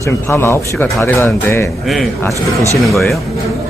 지금 밤 9시가 다 돼가는데 네. 아직도 계시는 거예요?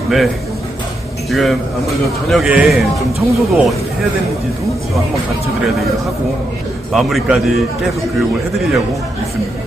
네. 지금 아무래도 저녁에 좀 청소도 어떻게 해야 되는지도 또 한번 가르쳐 드려야 되기도 하고 마무리까지 계속 교육을 해드리려고 있습니다.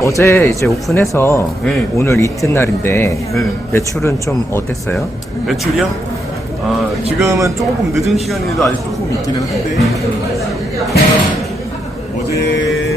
어제 이제 오픈해서 네. 오늘 이튿날인데 네. 매출은 좀 어땠어요? 매출이요? 아, 지금은 조금 늦은 시간인데도 아직 조금 있기는 한데 어제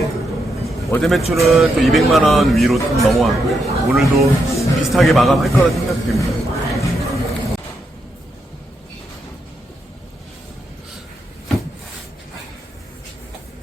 어제 매출은 또 200만 원 위로 좀 넘어갔고요. 오늘도 비슷하게 마감할 거라 생각됩니다.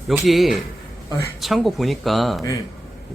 여기 아이. 창고 보니까 네,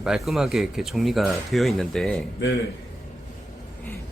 말끔하게 이렇게 정리가 되어 있는데 네,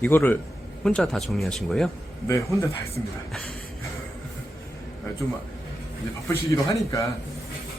이거를 혼자 다 정리하신 거예요? 네, 혼자 다 했습니다. 아, 좀 이제 바쁘시기도 하니까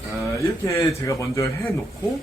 아, 이렇게 제가 먼저 해놓고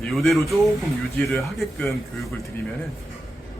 이대로 조금 유지를 하게끔 교육을 드리면은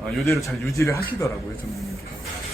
아, 이대로 잘 유지를 하시더라고요, 전무님께서.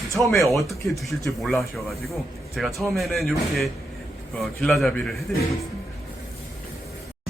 처음에 어떻게 두실지 몰라 하셔가지고 제가 처음에는 이렇게 어, 길라잡이를 해드리고 있습니다.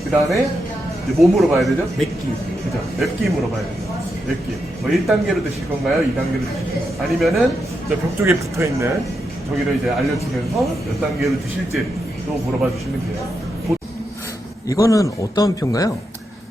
그 다음에 뭐 물어봐야 되죠? 맵기. 그죠? 맵기 물어봐야 돼요. 맵기. 뭐 1단계로 드실 건가요? 2단계로 드실 건가요? 아니면은 저벽 쪽에 붙어 있는 저기를 이제 알려주면서 몇 단계로 드실지 또 물어봐 주시면 돼요. 이거는 어떤 표인가요?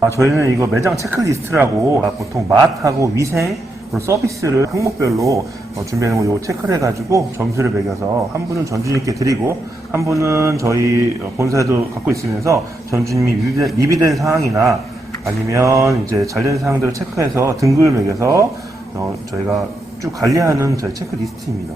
아, 저희는 이거 매장 체크리스트라고 아, 보통 맛하고 위생 그리고 서비스를 항목별로 어, 준비해놓은 거 체크를 해가지고 점수를 매겨서 한 분은 전주님께 드리고 한 분은 저희 어, 본사에도 갖고 있으면서 전주님이 미비된 사항이나 아니면 이제 잘된 사항들을 체크해서 등급을 매겨서 어, 저희가 쭉 관리하는 저희 체크리스트입니다.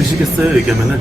드시겠어요? 얘기하면은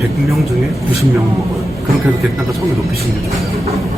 100명 중에 90명 먹어요. 그렇게 해서 객단가 처음에 높이시는 게 좋아요.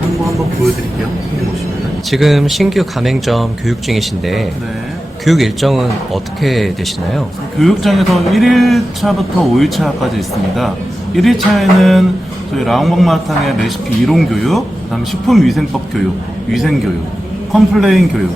한번 한번 보여드릴게요. 손님 오시면은. 지금 신규 가맹점 교육 중이신데 네. 교육 일정은 어떻게 되시나요? 교육장에서 1일차부터 5일차까지 있습니다. 1일차에는 저희 라옹박 마라탕의 레시피 이론 교육, 그다음에 식품 위생법 교육, 위생 교육, 컴플레인 교육,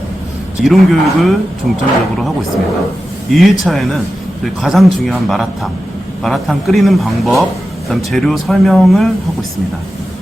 이론 교육을 중점적으로 하고 있습니다. 2일차에는 저희 가장 중요한 마라탕, 마라탕 끓이는 방법, 그다음 재료 설명을 하고 있습니다.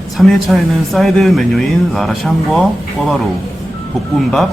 3일차에는 사이드 메뉴인 마라 샹궈, 꿔바로우, 볶음밥,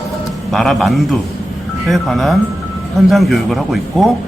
마라 만두에 관한 현장 교육을 하고 있고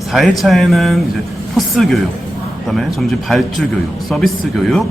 4일차에는 이제 코스 교육, 그다음에 점심 발주 교육, 서비스 교육,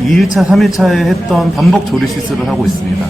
2일차, 3일차에 했던 반복 조리 실습을 하고 있습니다.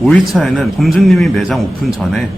5일차에는 점주님이 매장 오픈 전에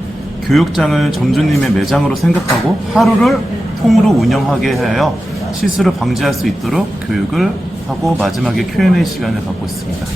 교육장을 점주님의 매장으로 생각하고 하루를 통으로 운영하게 하여 실수를 방지할 수 있도록 교육을 하고 마지막에 Q&A 시간을 갖고 있습니다.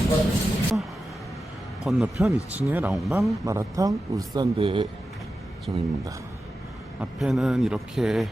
건너편 2층에 라옹방 마라탕 울산대점입니다. 앞에는 이렇게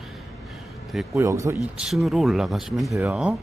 돼 있고 여기서 2층으로 올라가시면 돼요.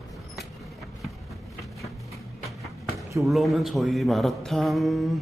이렇게 올라오면 저희 마라탕,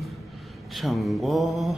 샹궈,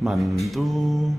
만두,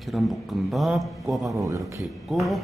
계란볶음밥, 꿔바로 이렇게 있고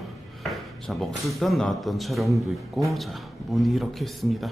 자 먹을 땐 나왔던 촬영도 있고 자 문이 이렇게 있습니다.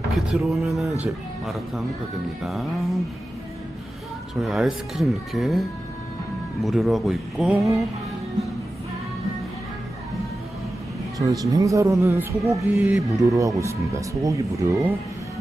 이렇게 들어오면은 이제 마라탕 가게입니다. 저희 아이스크림 이렇게 무료로 하고 있고 저희 지금 행사로는 소고기 무료로 하고 있습니다. 소고기 무료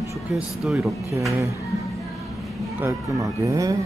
쇼케이스도 이렇게 깔끔하게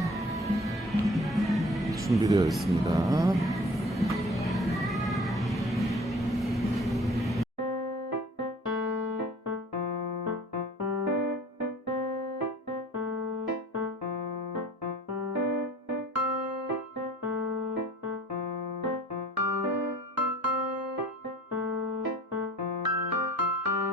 준비되어 있습니다.